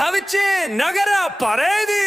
தவிச்சு நகர பரேது.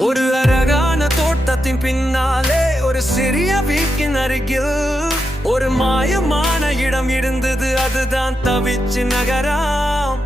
ஒரு அழகான தோட்டத்தின் பின்னாலே ஒரு சிறிய வீட்டின் அருகில் ஒரு மாயமான இடம் இருந்தது அதுதான் தவிச்சு நகரம்.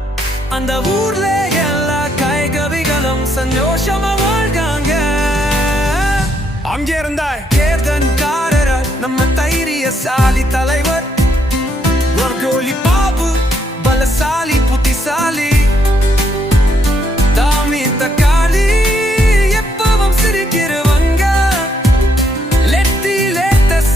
அந்த ஊர்ல எல்லா காய்கறிகளும் சந்தோஷமா வாழ்காங்க அங்கே இருந்தாய் தேர்தன்காரர் நம்ம தைரியசாலி. தலைவர்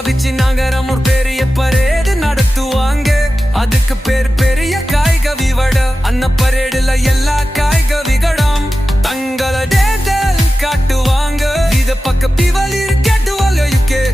கவிச்சு நகரம் ஒரு பெரிய பரேடு நடத்துவாங்க. அதுக்கு பேர் பெரிய காய்கறி வட. அந்த பரேடுல எல்லா காய் தங்கள டேட்டல் காட்டுவாங்க. இத பக்க பிவலி கேட்டுவாங்க யுகே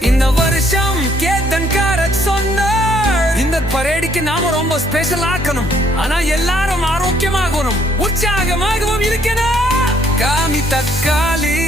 இந்த வருஷம் கேத்தன் காரத் சொன்னார். இந்த பரேடுக்கு நாம ரொம்ப ஸ்பெஷல் ஆக்கணும். ஆனா எல்லாரும் ஆரோக்கியமாகணும். உற்சாகமாகவும் இருக்கணும். காமி தக்காளி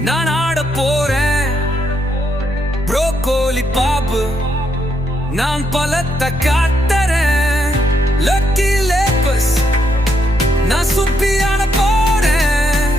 நான் ஆட போறேன். ப்ரோக்கோலி பாபு. நான் பலத்தை காட்டுறேன் லக்கி லேப்பஸ் நான் சுப்பியான போறேன்.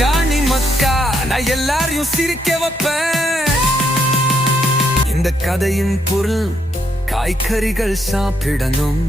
காணி மக்கா நான் எல்லாரையும் சிரிக்க வைப்பேன். இந்த கதையின் பொருள் காய்கறிகள் சாப்பிடணும்.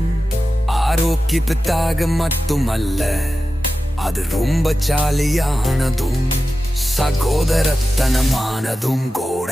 ஆரோக்கியத்துக்காக மட்டுமல்ல அது ரொம்ப ஜாலியானதும் சகோதரத்தனமானதும் கூட.